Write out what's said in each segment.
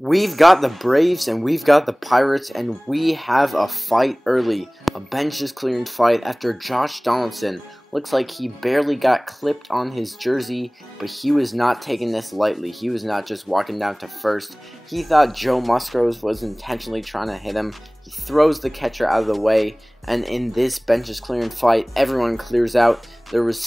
We've got the Braves and we've got the Pirates, and we have a fight early. A benches clearing fight after Josh Donaldson looks like he barely got clipped on his jersey, but he was not taking this lightly. He was not just walking down to first. He thought Joe Musgrove was intentionally trying to hit him. He throws the catcher out of the way, and in this benches clearing fight, everyone clears out. There was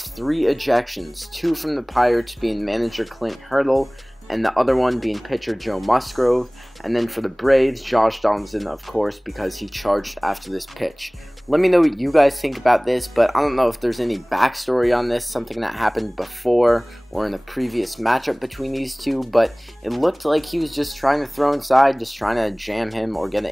three ejections, two from the Pirates being manager Clint Hurdle, and the other one being pitcher Joe Musgrove. And then for the Braves, Josh Donaldson, of course, because he charged after this pitch. Let me know what you guys think about this, but I don't know if there's any backstory on this, something that happened before or in the previous matchup between these two, but it looked like he was just trying to throw inside, just trying to jam him or get an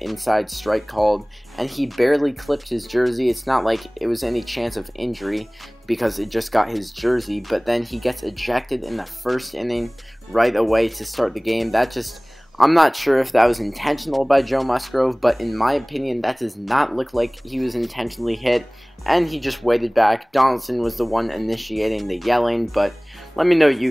inside strike called, and he barely clipped his jersey. It's not like it was any chance of injury because it just got his jersey, but then he gets ejected in the first inning right away to start the game. That just I'm not sure if that was intentional by Joe Musgrove, but in my opinion, that does not look like he was intentionally hit, and he just waited back. Donaldson was the one initiating the yelling, but let me know what you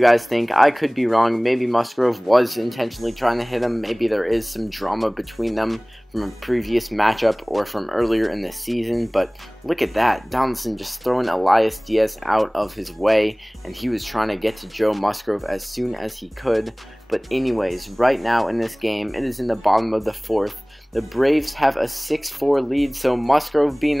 guys think. I could be wrong. Maybe Musgrove was intentionally trying to hit him. Maybe there is some drama between them from a previous matchup or from earlier in the season, but look at that. Donaldson just throwing Elias Diaz out of his way, and he was trying to get to Joe Musgrove as soon as he could. But anyways, right now this game, it is in the bottom of the fourth. The Braves have a 6-4 lead, so Musgrove being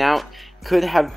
out could have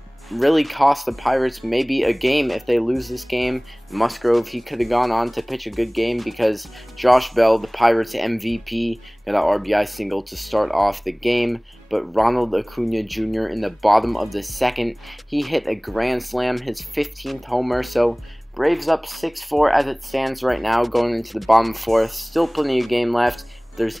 really cost the Pirates maybe a game if they lose this game. Musgrove, he could have gone on to pitch a good game because Josh Bell, the Pirates MVP, got an RBI single to start off the game. But Ronald Acuna Jr. in the bottom of the second, he hit a grand slam, his 15th homer. So Braves up 6-4 as it stands right now, going into the bottom fourth. Still plenty of game left. If there's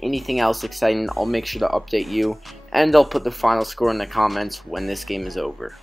anything else exciting, I'll make sure to update you, and I'll put the final score in the comments when this game is over.